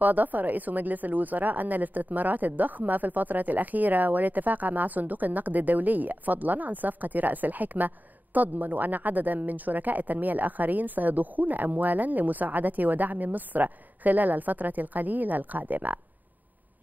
وأضاف رئيس مجلس الوزراء أن الاستثمارات الضخمة في الفترة الأخيرة والاتفاق مع صندوق النقد الدولي فضلا عن صفقة رأس الحكمة. تضمن أن عددا من شركاء التنمية الآخرين سيضخون أموالا لمساعدة ودعم مصر خلال الفترة القليلة القادمة.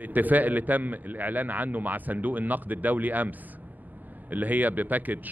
الاتفاق اللي تم الإعلان عنه مع صندوق النقد الدولي أمس اللي هي بباكج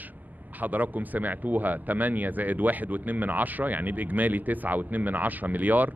حضراتكم سمعتوها 8 زائد 1 و2 من عشرة يعني بإجمالي 9 و2 من عشرة مليار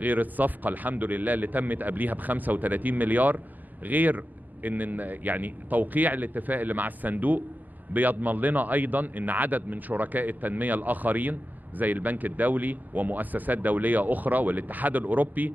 غير الصفقة الحمد لله اللي تمت قبليها ب 35 مليار غير إن يعني توقيع الاتفاق اللي مع الصندوق بيضمن لنا أيضا إن عدد من شركاء التنمية الآخرين زي البنك الدولي ومؤسسات دولية أخرى والاتحاد الأوروبي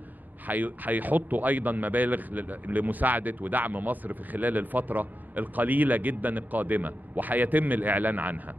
هيحطوا أيضا مبالغ لمساعدة ودعم مصر في خلال الفترة القليلة جدا القادمة وهيتم الإعلان عنها.